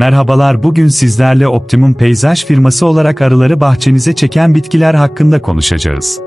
Merhabalar bugün sizlerle Optimum Peyzaj firması olarak arıları bahçenize çeken bitkiler hakkında konuşacağız.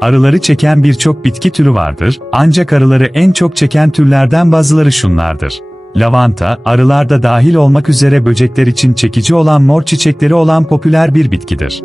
Arıları çeken birçok bitki türü vardır, ancak arıları en çok çeken türlerden bazıları şunlardır. Lavanta, arılarda dahil olmak üzere böcekler için çekici olan mor çiçekleri olan popüler bir bitkidir.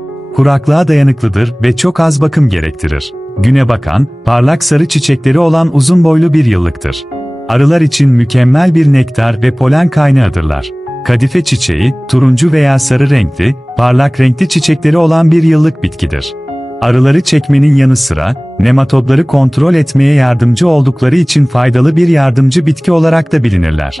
Kuraklığa dayanıklıdır ve çok az bakım gerektirir. Güne bakan, parlak sarı çiçekleri olan uzun boylu bir yıllıktır. Arılar için mükemmel bir nektar ve polen kaynağıdırlar. Kadife çiçeği, turuncu veya sarı renkli, parlak renkli çiçekleri olan bir yıllık bitkidir. Arıları çekmenin yanı sıra, nematodları kontrol etmeye yardımcı oldukları için faydalı bir yardımcı bitki olarak da bilinirler.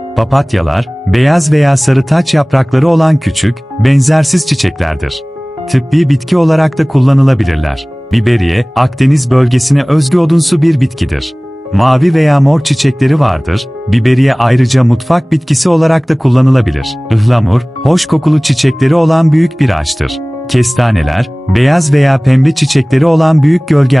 Papatyalar, beyaz veya sarı taç yaprakları olan küçük, benzersiz çiçeklerdir. Tıbbi bitki olarak da kullanılabilirler. Biberiye, Akdeniz bölgesine özgü odunsu bir bitkidir. Mavi veya mor çiçekleri vardır, biberiye ayrıca mutfak bitkisi olarak da kullanılabilir. Ihlamur, hoş kokulu çiçekleri olan büyük bir ağaçtır. Kestaneler, beyaz veya pembe çiçekleri olan büyük gölge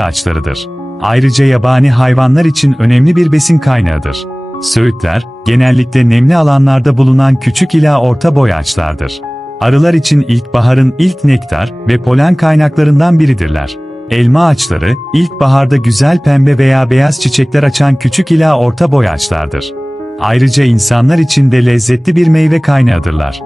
ağaçlarıdır. Ayrıca yabani hayvanlar için önemli bir besin kaynağıdır. Söğütler, genellikle nemli alanlarda bulunan küçük ila orta boy ağaçlardır. Arılar için ilkbaharın ilk nektar ve polen kaynaklarından biridirler. Elma ağaçları, ilkbaharda güzel pembe veya beyaz çiçekler açan küçük ila orta boy ağaçlardır. Ayrıca insanlar için de lezzetli bir meyve kaynağıdırlar.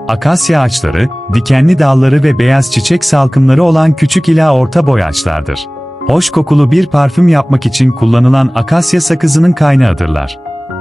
Akasya ağaçları, dikenli dalları ve beyaz çiçek salkımları olan küçük ila orta boy ağaçlardır. Hoş kokulu bir parfüm yapmak için kullanılan akasya sakızının kaynağıdırlar.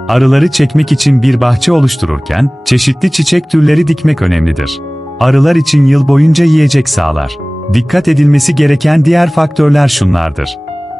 Arıları çekmek için bir bahçe oluştururken, çeşitli çiçek türleri dikmek önemlidir. Arılar için yıl boyunca yiyecek sağlar. Dikkat edilmesi gereken diğer faktörler şunlardır.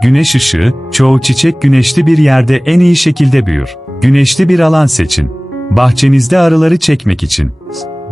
Güneş ışığı, çoğu çiçek güneşli bir yerde en iyi şekilde büyür. Güneşli bir alan seçin. Bahçenizde arıları çekmek için.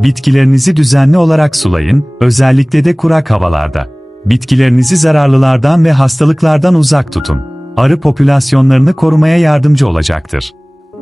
Bitkilerinizi düzenli olarak sulayın, özellikle de kurak havalarda. Bitkilerinizi zararlılardan ve hastalıklardan uzak tutun. Arı popülasyonlarını korumaya yardımcı olacaktır.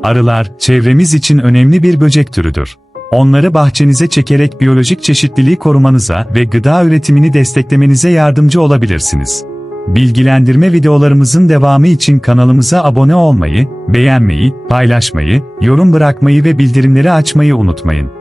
Arılar, çevremiz için önemli bir böcek türüdür. Onları bahçenize çekerek biyolojik çeşitliliği korumanıza ve gıda üretimini desteklemenize yardımcı olabilirsiniz. Bilgilendirme videolarımızın devamı için kanalımıza abone olmayı, beğenmeyi, paylaşmayı, yorum bırakmayı ve bildirimleri açmayı unutmayın.